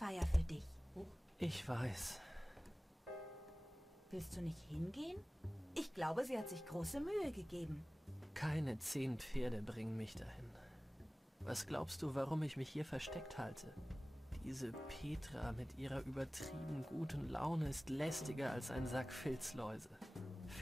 Abschlussfeier für dich. Ich weiß. Willst du nicht hingehen? Ich glaube, sie hat sich große Mühe gegeben. Keine zehn Pferde bringen mich dahin. Was glaubst du, warum ich mich hier versteckt halte? Diese Petra mit ihrer übertrieben guten Laune ist lästiger als ein Sack Filzläuse.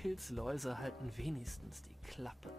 Filzläuse halten wenigstens die Klappe.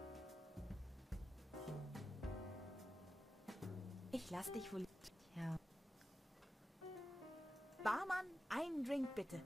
Ich lass dich wohl... Ja. Drink bitte.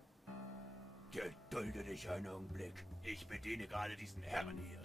Gedulde dich einen Augenblick. Ich bediene gerade diesen Herrn hier.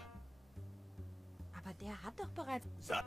Aber der hat doch bereits... Sa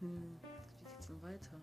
Hm, wie geht's denn weiter?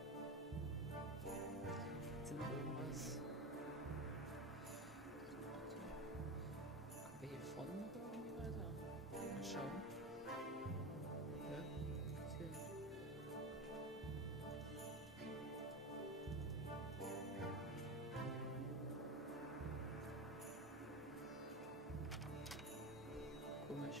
Komisch.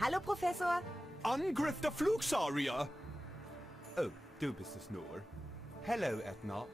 Hallo, Professor. Angriff der Flugsaurier! Oh, du bist es nur. Hello, Edna.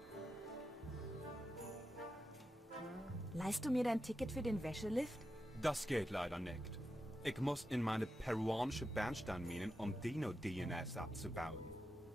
Leihst du mir dein Ticket für den Wäschelift? Das geht leider nicht. Ich muss in meine peruanische Bernsteinminen, um Dino-DNS abzubauen.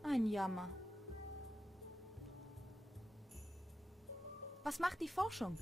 Ein Jammer. Was macht die Forschung?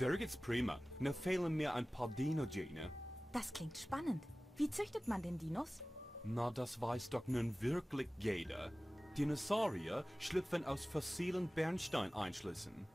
Der geht's prima. Nur fehlen mir ein paar Dino-Gene. Das klingt spannend. Wie züchtet man den Dinos? Na, das weiß doch nun wirklich jeder. Dinosaurier schlüpfen aus fossilen Bernsteineinschlüssen.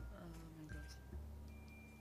Oh mein Gott.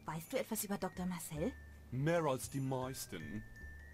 Weißt du etwas über Dr. Marcel? Mehr als die meisten.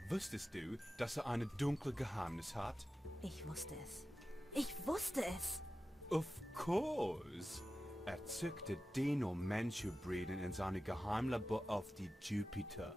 Wusstest du, dass er eine dunkle Geheimnis hat? Ich wusste es. Ich wusste es. Of course. Er züchtet Dino-Mensch-Hybriden in seine Geheimlabor auf die Jupiter.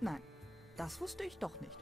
Nein, das wusste ich doch nicht.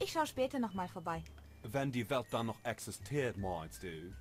Ich schaue später noch mal vorbei. Wenn die Welt dann noch existiert, meinst du?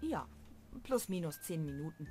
Ja, plus minus zehn Minuten.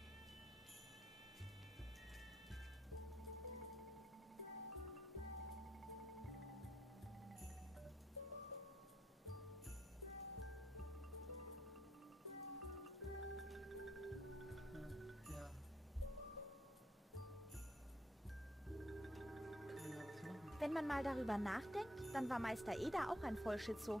Wenn man mal darüber nachdenkt, dann war Meister Eder auch ein Vollschizo.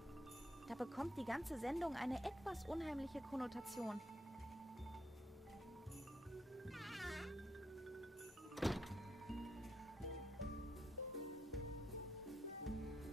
Da bekommt die ganze Sendung eine etwas unheimliche Konnotation.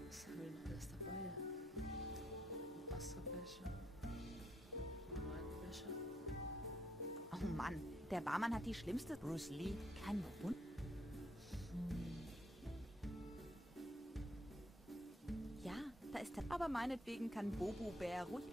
Was haben wir noch alles dabei? Wasserbecher. Weinbecher. Oh Mann, der Barmann hat die schlimmste... Bruce Lee? Kein Wunder. Meinetwegen kann Bobo Bär ruhig...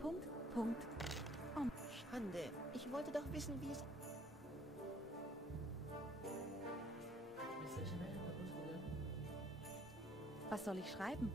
Punkt, Punkt. Oh, Schande. Ich wollte doch wissen, wie es... Was soll ich schreiben?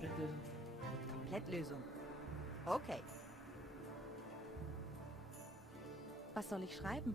Bitte. Komplettlösung. Okay. Was soll ich schreiben?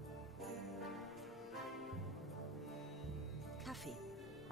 Kaffee.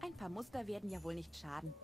Ein paar Muster werden ja wohl nicht schaden.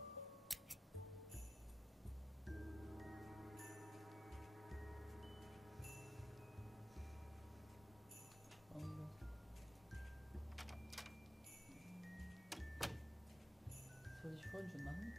Das wollte ich vorhin schon machen.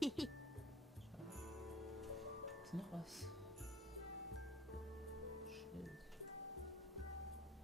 Wow.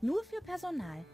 Nur für Personal.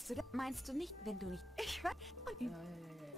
Meinst du? Meinst du nicht, wenn du nicht... Ich weiß... Ja, ja, ja,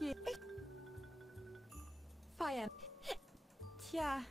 ja, ja. Ich... Feiern. Tja,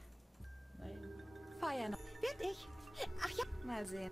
Nein. feiern. Werd ich? Ach ja, mal sehen.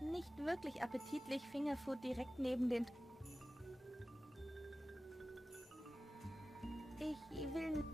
Nicht wirklich appetitlich Fingerfood direkt neben den... Ich will...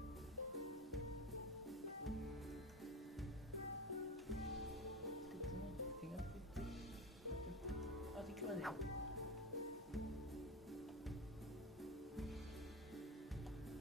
Nehmen.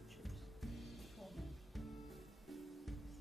Chips. Oh.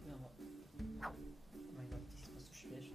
Ja, aber- Oh mein Gott, so schlecht.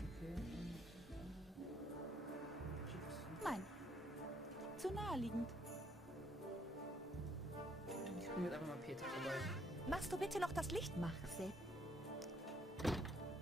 Okay, und äh, Chips. Nein. Zu naheliegend. Ich bringe jetzt einfach mal Peter vorbei. Machst du bitte noch das Licht, Marcel?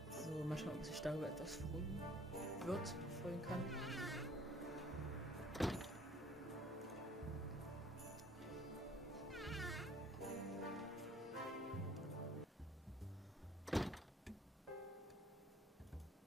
So, mal schauen, ob sich darüber etwas freuen wird, freuen kann.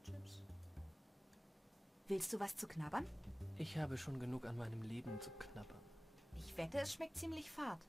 Chips. Willst du was zu knabbern? Ich habe schon genug an meinem Leben zu knabbern. Ich wette, es schmeckt ziemlich fad.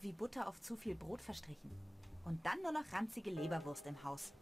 Wie Butter auf zu viel Brot verstrichen. Und dann nur noch ranzige Leberwurst im Haus.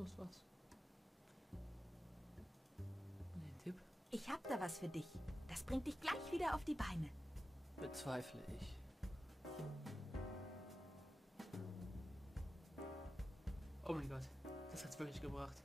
Ach so, das war's. Und den Tipp? Ich hab da was für dich. Das bringt dich gleich wieder auf die Beine. Bezweifle ich. Oh mein Gott, das hat's wirklich gebracht.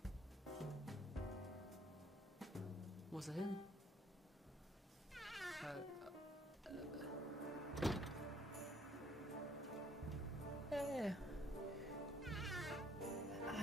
Wo ist er hin?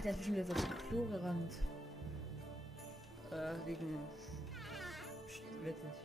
Der hat bestimmt wieder zum Klo gerannt. Äh, wegen... Psst, wird nicht.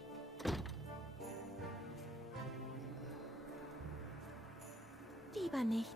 Lieber nicht.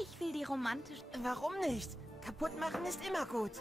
Ich will die romantisch... Warum nicht? Kaputt machen ist immer gut.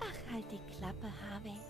Ach, halt die Klappe, Harvey.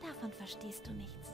Davon verstehst du nichts.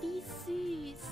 Wie süß.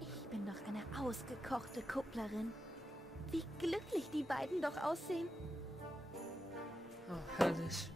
Ich bin doch eine ausgekochte Kupplerin. Wie glücklich die beiden doch aussehen. Oh, herrlich.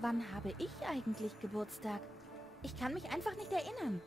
Wann habe ich eigentlich Geburtstag? Ich kann mich einfach nicht erinnern.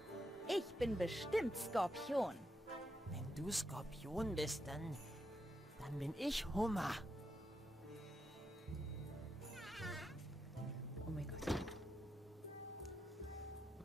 Ich bin bestimmt Skorpion. Wenn du Skorpion bist, dann... Dann bin ich Hummer.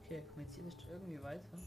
Okay, kommen wir jetzt hier nicht irgendwie weiter?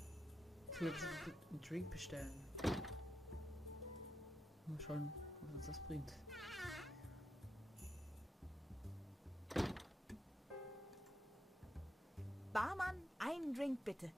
Ich will jetzt einen Drink bestellen. Mal schauen, was uns das bringt. Barmann, einen Drink bitte.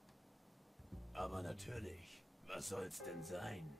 Aber natürlich. Was soll's denn sein?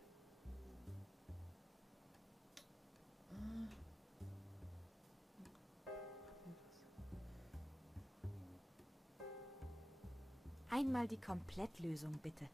Einmal die Komplettlösung bitte.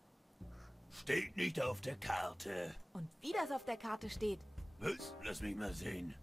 Steht nicht auf der Karte. Und wie das auf der Karte steht. Was? Lass mich mal sehen.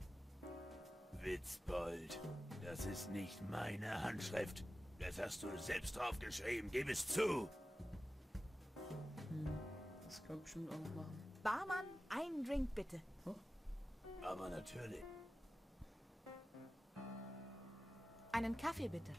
Witzbold, das ist nicht meine Handschrift. Das hast du selbst draufgeschrieben. Gib es zu. Das kann man bestimmt auch machen. Barmann, einen Drink bitte. Aber natürlich. Einen Kaffee bitte.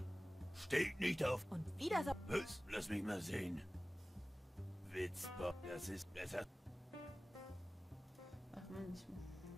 Steht nicht auf. Und wieder so... Was? Lass mich mal sehen. Witzbock, das ist besser. Ach man, ich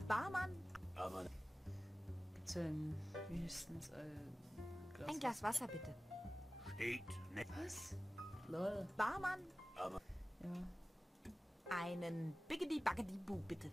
Barmann, Aber gibt's denn wenigstens ein Glas. ein Glas Wasser bitte. steht nicht. Was? Lol. Barmann, Aber Ja. einen Biggedy Baggedy Boo bitte.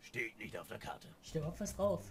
steht nicht auf der Karte. Steht überhaupt was drauf?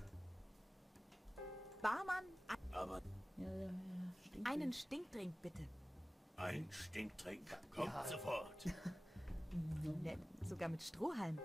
Barmann, Aber Ja, ja, ja. Einen Stinkdrink bitte. ein Stinktrink kommt Ja. sofort. Nett, sogar mit Strohhalm.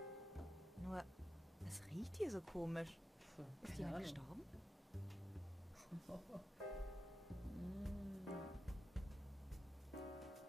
Nur, es riecht hier so komisch. Puh, Ist jemand Ahnung. gestorben?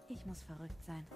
Ich muss verrückt sein.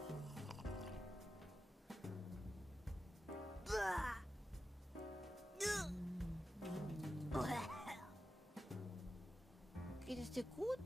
Geht es dir gut?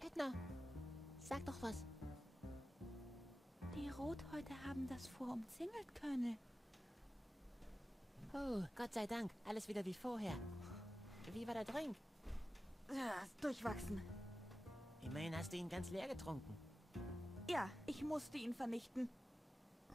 Edna, sag doch was. Die Rothäute haben das Vor umzingelt, Colonel. Oh, Gott sei Dank, alles wieder wie vorher. Wie war der Drink? Ja, durchwachsen. Immerhin hast du ihn ganz leer getrunken. Ja, ich musste ihn vernichten.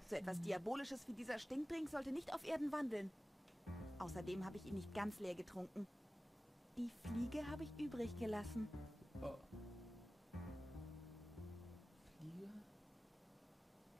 So etwas Diabolisches wie dieser Stinkdrink sollte nicht auf Erden wandeln. Außerdem habe ich ihn nicht ganz leer getrunken. Die Fliege habe ich übrig gelassen. Oh. Fliege.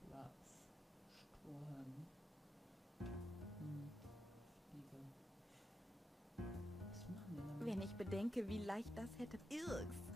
Glas. Strohhalm. Hm. Fliege. Was machen wir damit? Wenn ich bedenke, wie leicht das hätte... Irks.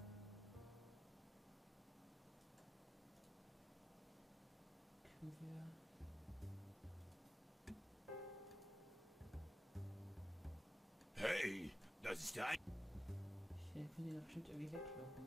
Ihn doch bestimmt irgendwie weglocken.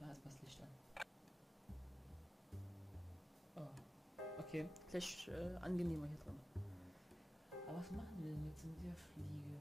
Da ist das Licht an. Oh. Okay, gleich äh, angenehmer hier drin. Aber was machen wir denn jetzt mit der Fliege?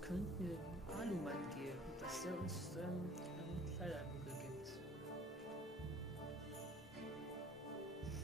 Könnten wir dem Alumann geben, dass er uns ähm, einen Kleiderbügel gibt?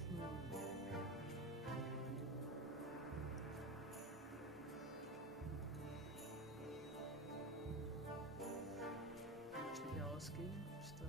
Hm. Schnell hier ausgehen, ob da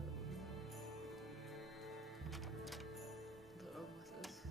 da irgendwas ist.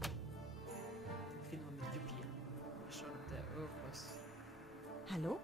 Gehen wir mit Yuppie. Mal schauen, ob der irgendwas Hallo?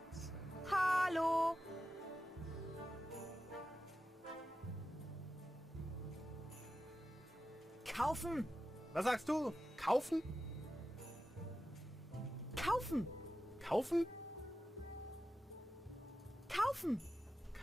Kaufen! Was sagst du? Kaufen? Kaufen! Kaufen? Kaufen!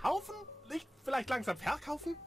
Kaufen? Nicht vielleicht langsam verkaufen?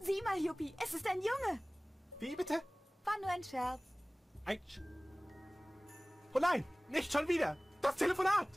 Sieh mal, Yuppie, es ist ein Junge! Wie bitte? War nur ein Scherz. Ein Sch Oh nein, nicht schon wieder. Das Telefonat.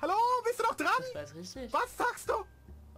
Hallo, bist du noch dran? Das war jetzt richtig? Was sagst du?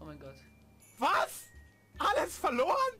Oh mein Gott. Was? Alles verloren?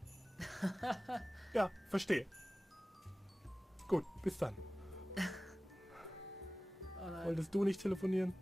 ja, verstehe. Gut, bis dann. Oh. Wolltest du nicht telefonieren?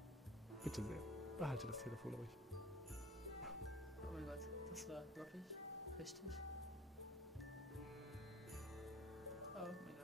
Bitte sehr. Behalte das Telefon ruhig. Oh mein Gott. Das war wirklich richtig. Oh mein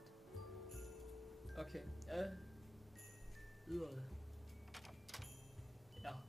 Gott. Okay. Äh. Ja.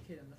Okay, dann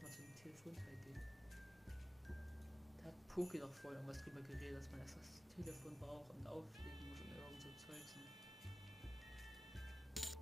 Poki doch vorher irgendwas drüber geredet, dass man erst das Telefon braucht und auflegen muss und irgend so Zeugs. ne?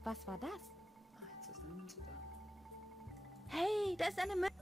Was war das? Ah, jetzt ist eine Münze da. Hey, da ist eine Münze.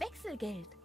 Wechselgeld.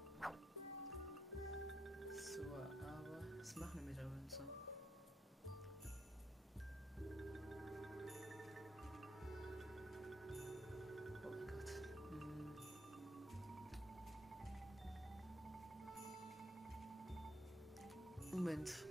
Moment.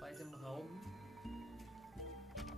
Bei dem Raum.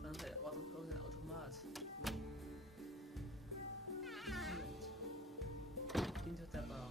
Dann war doch irgendein Automat. Hinter der Bar.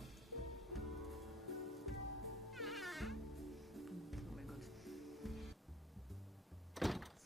Oh mein Gott.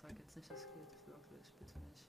Sag jetzt nicht, das geht wirklich, bitte nicht.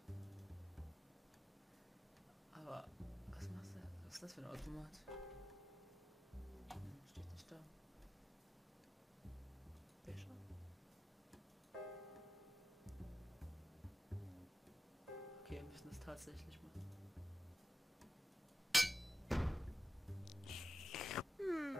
Aber was machst du? Was ist das für ein Automat? Tatsächlich machen. Hm,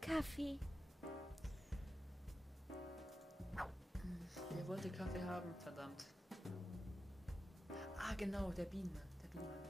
Kaffee. Wer wollte Kaffee haben? Verdammt. Ah, genau, der Bienenmann. Der Bienenmann.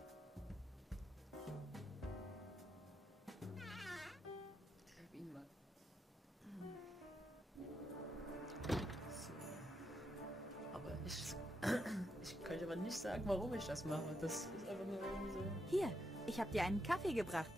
Nicht sagen, warum ich das mache. Das ist einfach nur irgendwie so. Hier, ich habe dir einen Kaffee gebracht.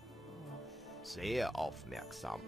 Sehr aufmerksam.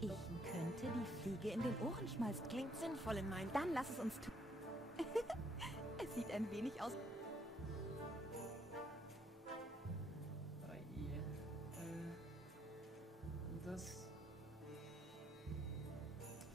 Ich könnte die Fliege in den Ohrenschmalz Klingt sinnvoll in meinen... Dann lass es uns tun. es sieht ein wenig aus. Äh, das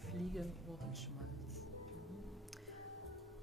Fliege im Ohrenschmalz.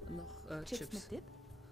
Noch äh, Chips, Chips. mit Dip?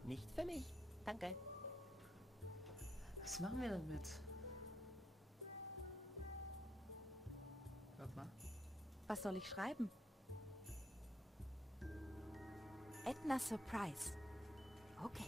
Nicht für mich. Danke. Was machen wir damit? Mal. Was soll ich schreiben? Edna Surprise. Okay.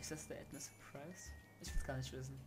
Ist das der Edna Surprise? Ich will es gar nicht wissen.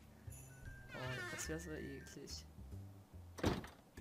Oh, das wäre so eklig.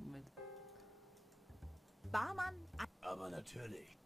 Moment. Barmann, Aber natürlich.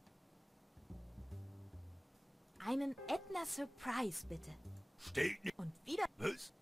einen Edna Surprise bitte. Steht nicht. Und wieder Was?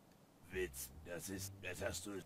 Witz. Das ist... Das hast du...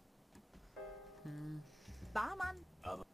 Barmann. Aber-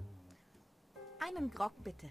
Einen Grog bitte.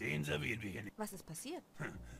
Den servieren wir hier nicht. Was ist passiert?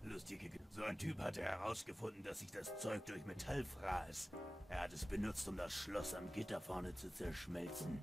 Lustige... Ge- So ein Typ hatte herausgefunden, dass sich das Zeug durch Metall fraß. Er hat es benutzt, um das Schloss am Gitter vorne zu zerschmelzen.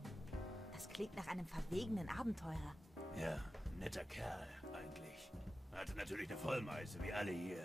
Das klingt nach einem verwegenen Abenteurer. Ja, netter Kerl, eigentlich. Hatte natürlich eine Vollmeise, wie alle hier.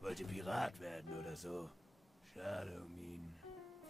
Wollte Pirat werden oder so. Schade um ihn.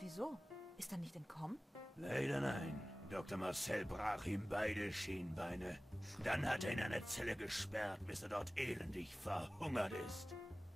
Wieso? Ist er nicht entkommen? Leider nein. Dr. Marcel brach ihm beide Schienbeine. Dann hat er ihn in eine Zelle gesperrt, bis er dort elendig verhungert ist.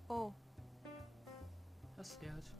Oh, Was Geld?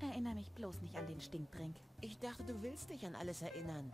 erinnere mich bloß nicht an den Stinkdrink. Ich dachte, du willst dich an alles erinnern.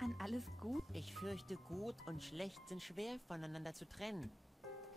An alles gut? Ich fürchte, gut und schlecht sind schwer voneinander zu trennen.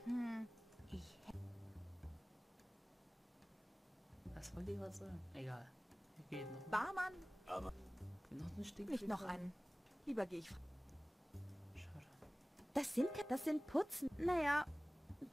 Hm, ich Was wollte ich was sagen? Egal. Wir gehen noch. Barmann, Aber Noch ein Stück. nicht noch einen. Lieber gehe ich. fra- Schade. Das sind ke- das sind Putzen. Naja,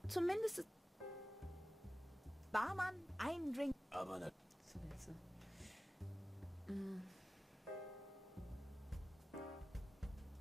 zumindest ist Barmann, einen Drink. aber na, Das letzte.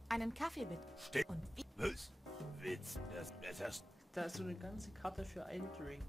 Einen Kaffee bitte. Ste- Und wie? was? Witz, das, das hast Da ist so eine ganze Karte für einen Drink.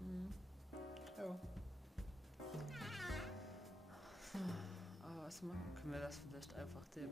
Mhm. Ja. Was machen? Können wir das vielleicht einfach dem...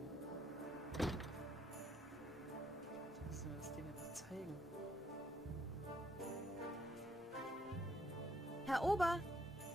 Müssen wir das dem einfach zeigen? Herr Ober,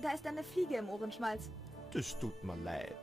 da ist eine Fliege im Ohrenschmalz. Das tut mir leid.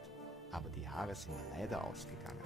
Aber die Haare sind mir leider ausgegangen.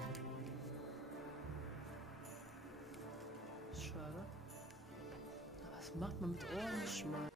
Schade. Was macht man mit Ohrenschmalz?